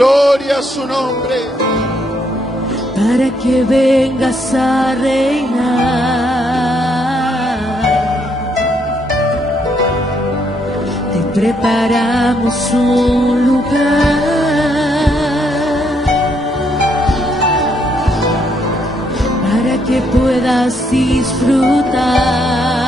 Gloria a su nombre. Para que vengas a reinar. Te preparamos un lugar. Para que puedas disfrutar.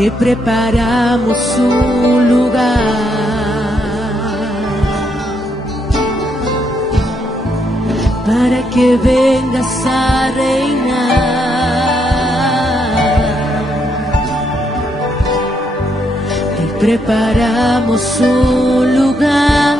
te preparamos un lugar para que vengas a reinar. Te preparamos un lugar.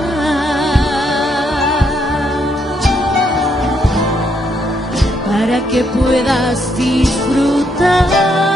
Para que puedas disfrutar.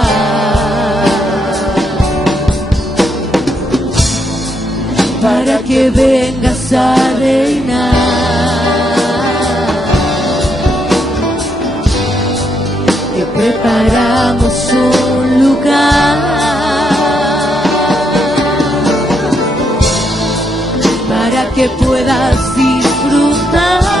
puedas disfrutar.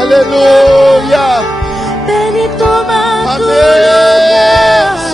Tu lugar. Aleluya. Ven y toma tu Amén,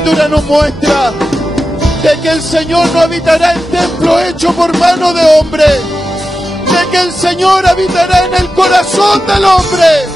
escritura nos muestra de que el Señor no habitará en templo hecho por mano de hombre, de que el Señor habitará en el corazón del hombre.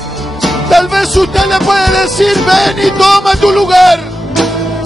Tal vez usted le puede decir, ven y toma tu lugar.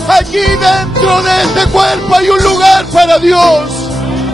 Aquí dentro de este cuerpo hay un lugar para Dios.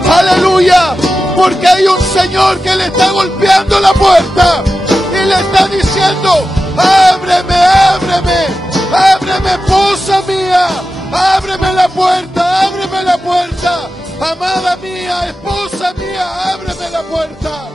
Aleluya. Porque hay un Señor que le está golpeando la puerta y le está diciendo, ábreme, ábreme, ábreme, esposa mía, ábreme la puerta, ábreme la puerta. Amada mía, esposa mía, ábreme la puerta.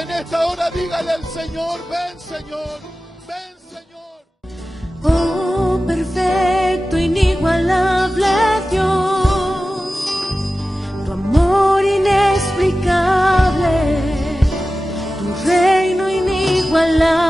En esta hora dígale al Señor, ven Señor, ven Señor. Oh, perfecto, inigualable Dios, tu amor inexplicable, tu reino inigualable,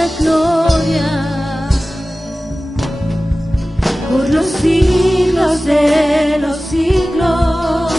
de gloria. Por los siglos de los siglos,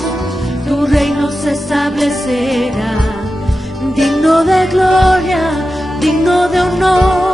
tu reino se establecerá, digno de gloria, digno de honor,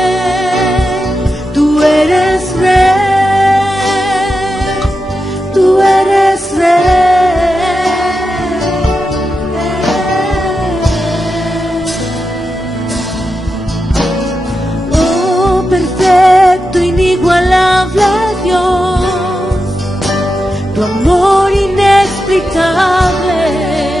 inexplicable,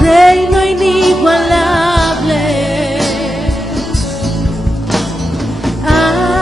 reino inigualable.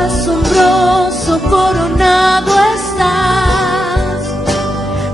Asombroso coronado estás,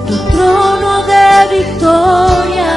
tu trono de victoria,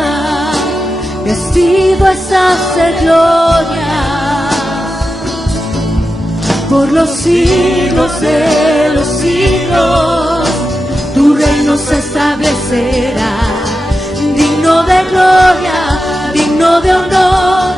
vestido estás de gloria por los siglos de los siglos, tu reino se establecerá, digno de gloria, digno de honor,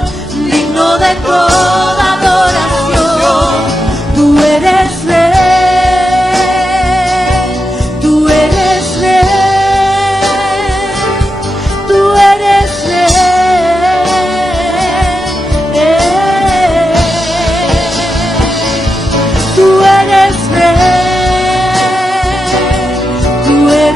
digno de toda adoración.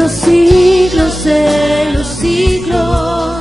Los siglos de los siglos,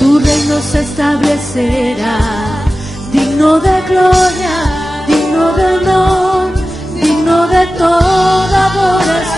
tu reino se establecerá, digno de gloria, digno de honor, digno de toda adoración.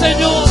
Señor.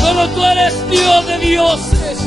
Solo tú eres Dios de dioses.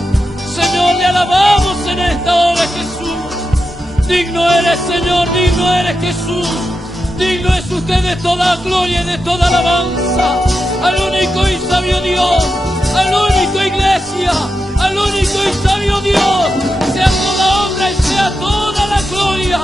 Señor, le alabamos en esta hora, Jesús. Digno eres, Señor, digno eres, Jesús. Digno es usted de toda gloria y de toda alabanza. Al único y sabio Dios, al único iglesia, al único y sabio Dios. Sea toda honra y sea toda la gloria.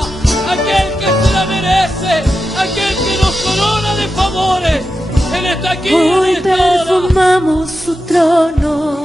Aquel que se la merece, aquel que nos corona de favores. Él está aquí Hoy perfumamos su trono,